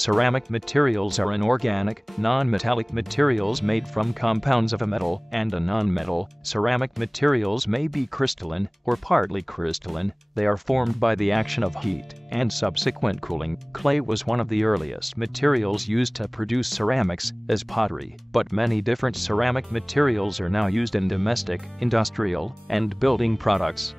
Ceramic materials are inorganic, non-metallic materials made from compounds of a metal and a non-metal. Ceramic materials may be crystalline or partly crystalline. They are formed by the action of heat and subsequent cooling. Clay was one of the earliest materials used to produce ceramics, as pottery, but many different ceramic materials are now used in domestic, industrial, and building products.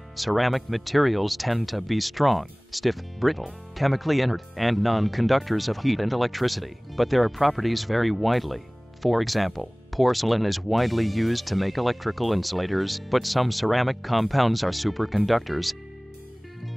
Ceramic materials tend to be strong, stiff, brittle, chemically inert, and non-conductors of heat and electricity, but their properties vary widely. For example, porcelain is widely used to make electrical insulators, but some ceramic compounds are superconductors.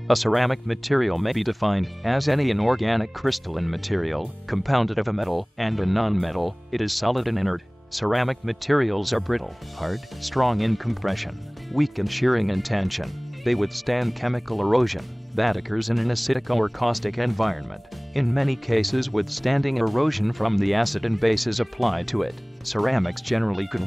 A ceramic material may be defined as any inorganic crystalline material, compounded of a metal and a non-metal, it is solid and inert. Ceramic materials are brittle, hard, strong in compression, weak in shearing and tension. They withstand chemical erosion, that occurs in an acidic or caustic environment, in many cases withstanding erosion from the acid and bases applied to it. Ceramics generally can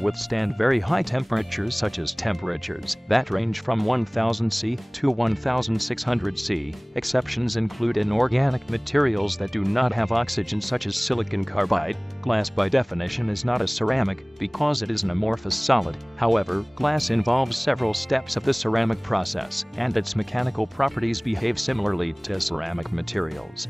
withstand very high temperatures such as temperatures that range from 1000 C to 1600 C. Exceptions include inorganic materials that do not have oxygen such as silicon carbide. Glass by definition is not a ceramic because it is an amorphous solid. However, glass involves several steps of the ceramic process and its mechanical properties behave similarly to ceramic materials.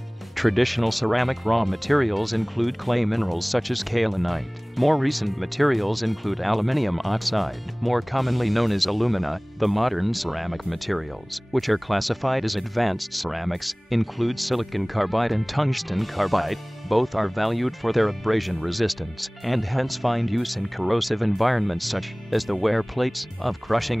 Traditional ceramic raw materials include clay minerals such as kaolinite. More recent materials include aluminium oxide, more commonly known as alumina. The modern ceramic materials, which are classified as advanced ceramics, include silicon carbide and tungsten carbide. Both are valued for their abrasion resistance and hence find use in corrosive environments such as the wear plates of crushing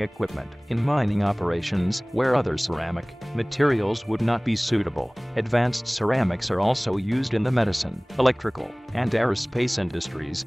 equipment in mining operations where other ceramic materials would not be suitable. Advanced ceramics are also used in the medicine, electrical, and aerospace industries.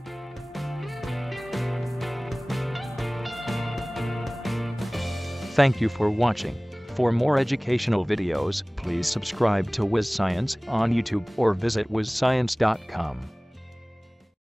Thank you for watching. For more educational videos, please subscribe to WizScience on YouTube or visit wizscience.com.